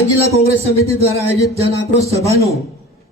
જિલ્લા કોંગ્રેસ સમિતિ દ્વારા આયોજિત જન આક્રોશ સભાનું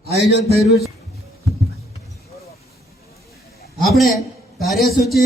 આયોજન થઈ રહ્યું છે. આપણે કાર્યસૂચિ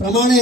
પ્રમાણે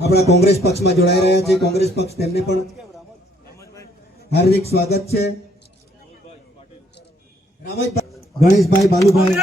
આપણા કોંગ્રેસ પક્ષમાં જોડાઈ રહ્યા છે કોંગ્રેસ પક્ષ તેમને પણ હાર્દિક સ્વાગત છે. ગણેશભાઈ બાલુભાઈ.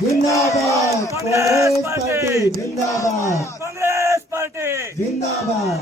જિંદાબાદ! Congress Congress party! પાર્ટી! જિંદાબાદ! Congress party! જિંદાબાદ!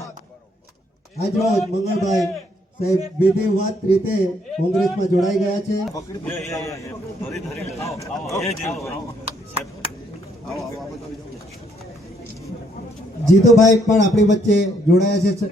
આજરોજ મંગળભાઈ સાહેબ વિધિવત રીતે કોંગ્રેસમાં જોડાઈ ગયા છે. જીતુભાઈ પણ આપણી વચ્ચે જોડાયા છે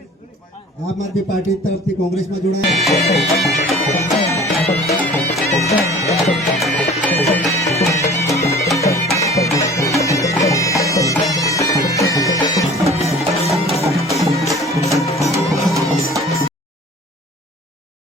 આમ આદમી પાર્ટી તરફથી કોંગ્રેસમાં જોડાયા